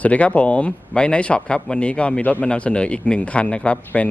สวัสดีครับผมไบไนท์ช็อปครับ วันนี้ก็มีรถมานำเสนออีกหนึ่งคันนะครับ เป็น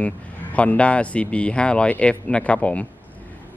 Honda CB 500F นะครับผม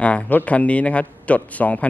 อ่ารถคันนี้นะครับจด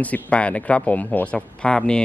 2018 นะครับผมโหสภาพนี่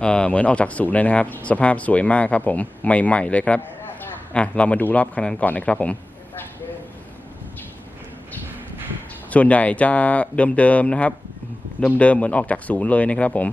เอ่อเหมือนออกจากศูนย์เลยนะครับ สภาพสวยมากครับผมใหม่ ๆ เลยครับอะเรามาดูรอบคันนั้นก่อนนะครับผม ส่วนใหญ่จะเดิมๆนะครับ เดิมๆเหมือนออกจากศูนย์เลยนะครับผม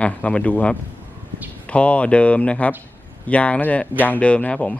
อะเรามาดูครับท่อเดิมนะครับ ยางน่าจะยางเดิมนะครับผม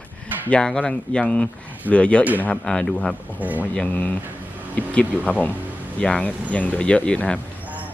ยางก็ยังยังเหลือเยอะอยู่นะครับ อ่าดูครับโอ้โหยังกิบกิบอยู่ครับผมยางยังเหลือเยอะอยู่นะครับ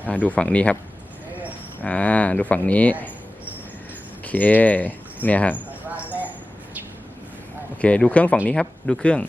อ่าดูฝั่งนี้ครับ อ่าดูฝั่งนี้โอเคเนี่ยครับโอเคดูเครื่องฝั่งนี้ครับ ดูเครื่อง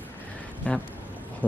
นะครับโอ้โห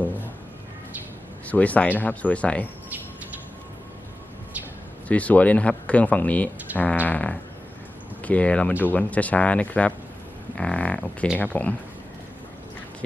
สวยใสนะครับ สวยใส สวยๆเลยนะครับ เครื่องฝั่งนี้อ่า เคเรามาดูกันช้าๆนะครับ อ่า โอเคครับผม โอเค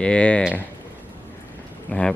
นะครับ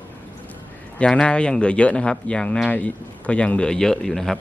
ยางหน้าก็ยังเหลือเยอะนะครับ ยางหน้าก็ยังเหลือเยอะอยู่นะครับ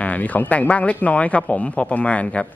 อ่า มีของแต่งบ้างเล็กน้อยครับผม พอประมาณครับ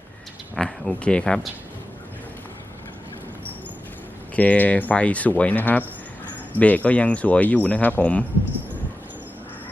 อะ โอเคครับ โอเค ไฟสวยนะครับ เบรกก็ยังสวยอยู่นะครับผม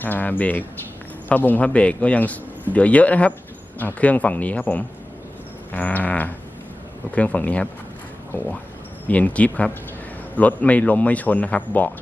อ่า เบรกพระบงพระเบรกก็ยังเหลือเยอะนะครับ เครื่องฝั่งนี้ครับผม อ่าดูเครื่องฝั่งนี้ครับโหเนียนกิฟครับ รถไม่ล้มไม่ชนนะครับ เบาะ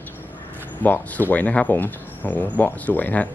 เบาะสวยนะครับ ผมโหเบาะสวยนะฮะ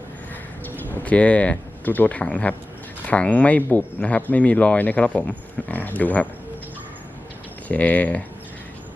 โอเค ดูตัวถังนะครับ ถังไม่บุบนะครับ ไม่มีรอยนะครับผม อ่า ดูครับ โอเค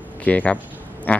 โอเคครับ อะ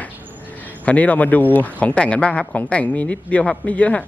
คราวนี้เรามาดูของแต่งกันบ้างครับ ของแต่งมีนิดเดียวครับ ไม่เยอะฮะ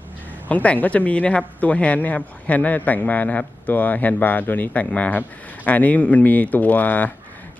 ของแต่งก็จะมีนะครับตัวแฮนด์นะครับแฮนด์น่าจะแต่งมานะครับ ตัวแฮนด์บาร์ตัวนี้แต่งมาครับ อันนี้มันมีตัว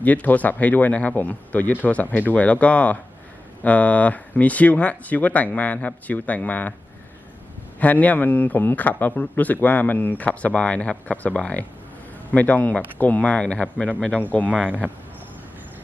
ยึดโทรศัพท์ให้ด้วยนะครับ ผมตัวยึดโทรศัพท์ให้ด้วย แล้วก็มีชิลฮะชิลก็แต่งมานะครับ ชิลแต่งมาแฮนด์เนี่ยมันผมขับแล้วรู้สึกว่ามันขับสบายนะครับ ขับสบาย ไม่ต้องแบบก้มมากนะครับ ไม่ต้องไม่ต้องก้มมากนะครับ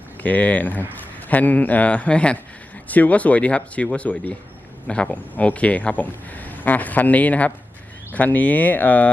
โอเคนะครับแฮนด์เอ่อแฮนด์ชิลก็สวยดีครับ ชิลก็สวยดีนะครับผมโอเคครับผม อะคันนี้นะครับ คันนี้เอ่อ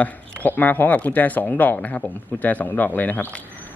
มาพร้อมกับกุญแจสองดอกนะครับ ผมกุญแจสองดอกเลยนะครับ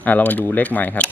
อะเรามาดูเลขไม้ครับ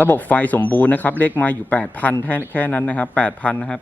ระบบไฟสมบูรณ์นะครับ เลขไม้อยู่แปดพันแค่แค่นั้นนะครับแปดพันนะครับ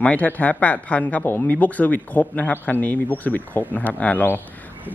ไม้แท้ๆแปดพันครับผมมีบุ๊กเซอร์วิสครบนะครับคันนี้มีบุ๊กเซอร์วิสครบนะครับ อะเรา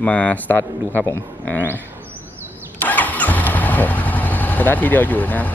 มาสตาร์ทดูครับผม อ่าสตาร์ททีเดียวอยู่นะครับ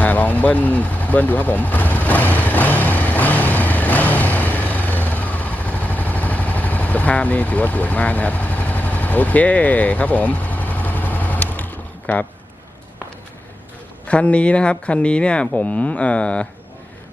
อ่าลองเบิ้ลเบิ้ลดูครับผม สภาพนี่ถือว่าสวยมากนะครับ โอเคครับผม ครับ คันนี้นะครับ คันนี้เนี่ยผมเอ่อ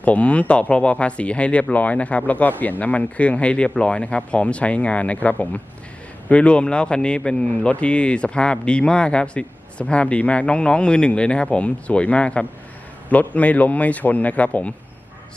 ผมต่อพรบภาษีให้เรียบร้อยนะครับ แล้วก็เปลี่ยนน้ำมันเครื่องให้เรียบร้อยนะครับ พร้อมใช้งานนะครับผม โดยรวมแล้วคันนี้เป็นรถที่สภาพดีมากครับสสภาพดีมากน้องๆมือหนึ่งเลยนะครับ ผมสวยมากครับรถไม่ล้มไม่ชนนะครับผม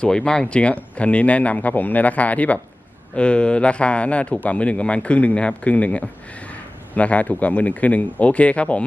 สวยมากจริงอะคันนี้แนะนำครับผมในราคาที่แบบเออราคาน่าถูกกว่ามือหนึ่งประมาณครึ่งหนึ่งนะครับครึ่งหนึ่งอะราคาถูกกว่ามือหนึ่งครึ่งหนึ่งโอเคครับผม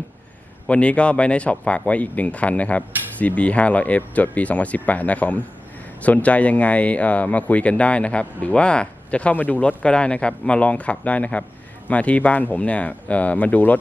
วันนี้ก็ไปในช็อปฝากไว้อีกหนึ่งคันนะครับ CB 500F จดปี 2018 นะครับสนใจยังไงมาคุยกันได้นะครับ หรือว่าจะเข้ามาดูรถก็ได้นะครับ มาลองขับได้นะครับ มาที่บ้านผมเนี่ยมาดูรถ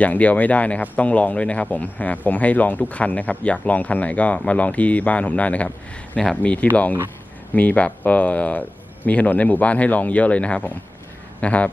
อย่างเดียวไม่ได้นะครับ ต้องลองด้วยนะครับ ผมผมให้ลองทุกคันนะครับ อยากลองคันไหนก็มาลองที่บ้านผมได้นะครับนะครับ มีที่ลองมีแบบเอ่อมีถนนในหมู่บ้านให้ลองเยอะเลยนะครับ ผมนะครับ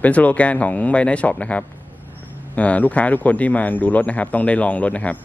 เป็นสโลแกนของไบไนช็อปนะครับลูกค้าทุกคนที่มาดูรถนะครับ ต้องได้ลองรถนะครับ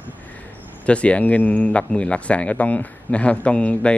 จะเสียเงินหลักหมื่นหลักแสนก็ต้องนะครับ ต้องได้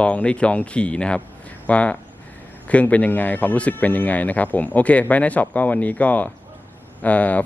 ลองได้ลองขี่นะครับ ว่าเครื่องเป็นยังไงความรู้สึกเป็นยังไงนะครับ ผมโอเคไบไนช็อปก็วันนี้ก็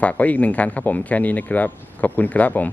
ฝากไว้อีกหนึ่งคันครับผมแค่นี้นะครับ ขอบคุณครับผม